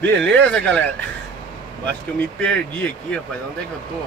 Beleza, galera? Eu acho que eu me perdi aqui, rapaz. Onde é que eu tô?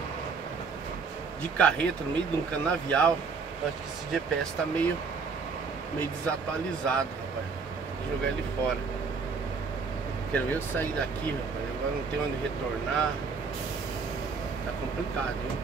De carreta, no meio de um canavial. Eu acho que esse GPS tá meio, meio desatualizado, rapaz. Vou jogar ele fora. Quero ver eu sair daqui, rapaz. Agora não tem onde retornar. Tá complicado, hein?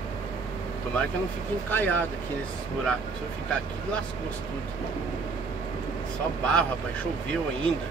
Tomara que eu não fique encaiado aqui nesses buracos. Se eu ficar aqui, lascou-se tudo. Só barro, rapaz. Choveu ainda.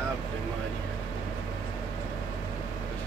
Ave Maria.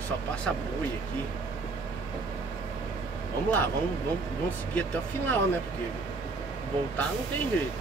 Só passa boi aqui. Vamos lá, vamos, vamos, vamos seguir até o final, né? Porque voltar não tem jeito.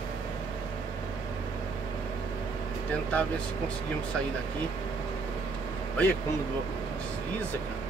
Vou tentar ver se conseguimos sair daqui. Olha como desliza, cara.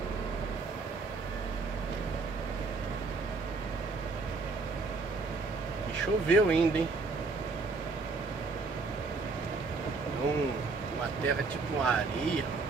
E choveu ainda, hein? Então, uma terra tipo uma areia.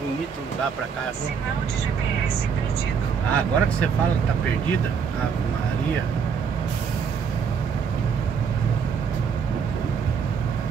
Bonito lugar pra cá. Sinal de GPS perdido. Ah, agora que você fala que tá perdida, Ave Maria.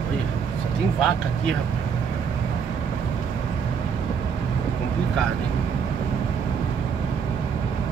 Olha, só tem vaca aqui, rapaz. Complicado, hein?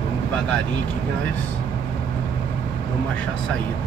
Vamos devagarinho aqui que nós vamos achar a saída.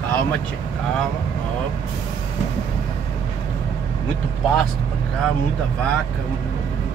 Calma, tia, calma. Ó. Muito pasto pra cá, muita vaca.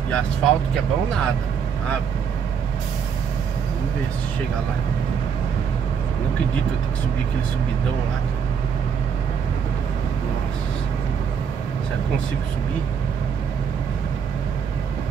E asfalto que é bom nada. Vamos ver se chega lá. Não acredito eu ter que subir aquele subidão lá. Nossa. Será que consigo subir?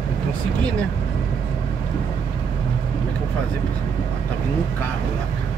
Eu consegui, né? Como é que eu vou fazer? Ah, tá vindo um carro lá, cara.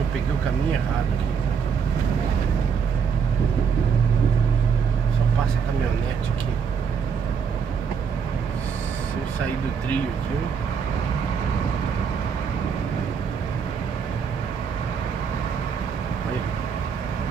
que eu peguei o caminho errado aqui. Só passa a caminhonete aqui. Se eu sair do trio aqui, Olha,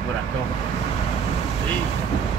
buracão. Eita.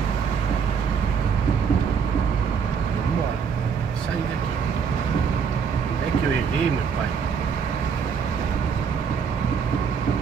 Vamos embora. Sair daqui. Onde é que eu errei, meu pai?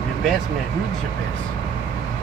GPS, me ajude, GPS.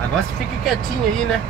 Agora você fica quietinho aí, né?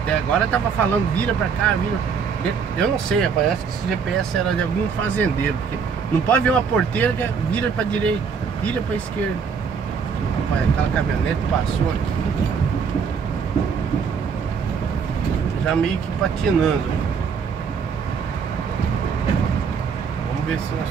Até agora tava falando, vira pra cá, vira. Eu não sei, parece que esse GPS era de algum fazendeiro. Porque não pode ver uma porteira que vira pra direita, vira pra esquerda. Rapaz, aquela caminhonete passou aqui. Já meio que patinando. Vamos ver se nós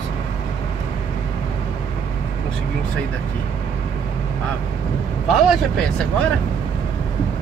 conseguimos sair daqui. Ah, fala GPS agora.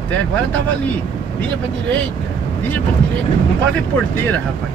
Até agora tava ali. Vira pra direita. Vira pra direita. Não pode ver porteira, rapaz.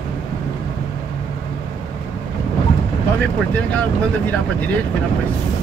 Não pode ver porteira que ela manda virar pra direita, virar pra esquerda.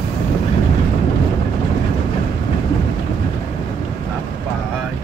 Rapaz.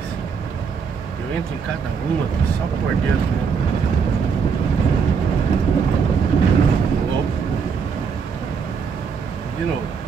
Eu entro em cada uma só por dentro. Opa. De novo.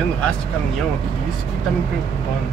Vendo rastro de caminhão aqui, isso que tá me preocupando.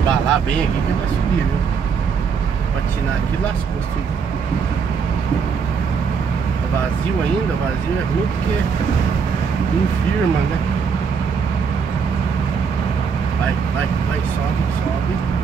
Embalar bem aqui que vai subir, viu? Patinar aqui lascou tudo. Tá vazio ainda, vazio é ruim porque não firma, né? Vai, vai, vai, sobe, sobe.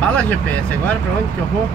Fala GPS, agora pra onde que eu vou?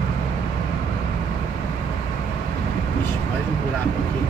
Ixi, mais um buraco aqui.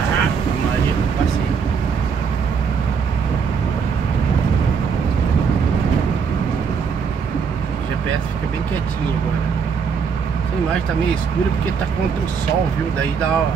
Ah, Maria, passei. O GPS fica bem quietinho agora. Essa imagem tá meio escura porque tá contra o sol, viu? Daí dá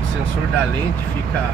o sensor da lente fica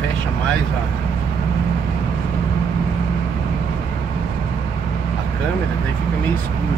fecha mais ó. câmera, daí fica meio escuro.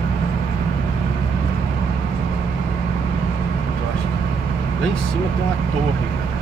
Então, acho que lá em cima tem uma torre, cara.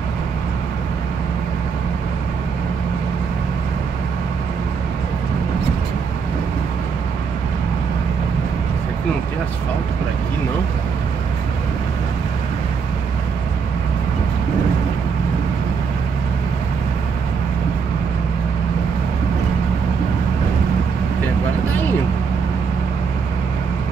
Será que não tem asfalto por aqui, não?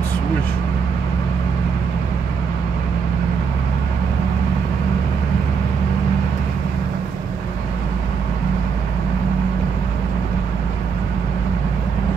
Tudo sujo.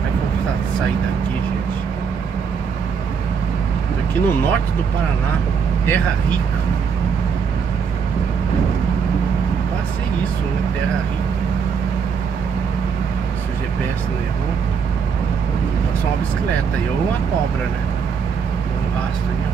É sair daqui, gente? Aqui no norte do Paraná, terra rica. Passei isso, né? Terra rica. Se o GPS não errou. Uma bicicleta ou uma cobra, né? Um rastro aí, ó.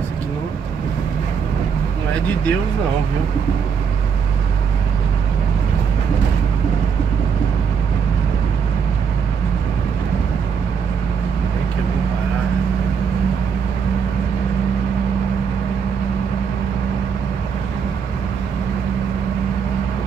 Esse aqui não, não é de Deus não, viu?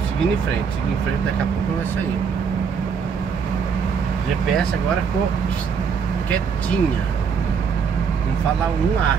Seguindo em frente, seguindo em frente, daqui a pouco vai sair. GPS agora ficou quietinha. Não fala um A.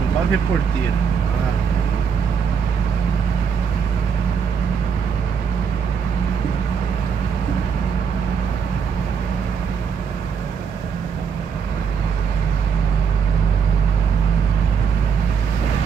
Não pode ver porteiro. Ah.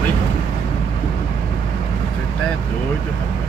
Oi? Você tá é doido, rapaz.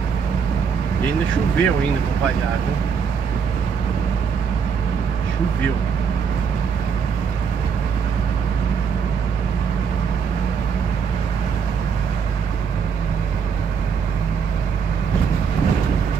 E ainda choveu ainda viu? Choveu.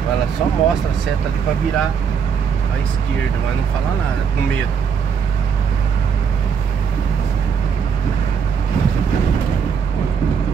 Ela só mostra a seta ali pra virar à esquerda, mas não fala nada, com medo.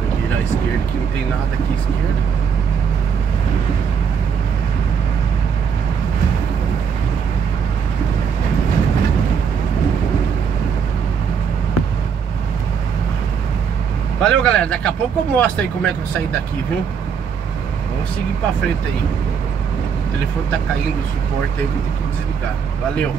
Vou virar à esquerda que não tem nada aqui à esquerda. Valeu galera, daqui a pouco eu mostro aí como é que eu saí daqui, viu? Vamos seguir pra frente aí. O telefone tá caindo o suporte aí, vou ter que desligar. Valeu!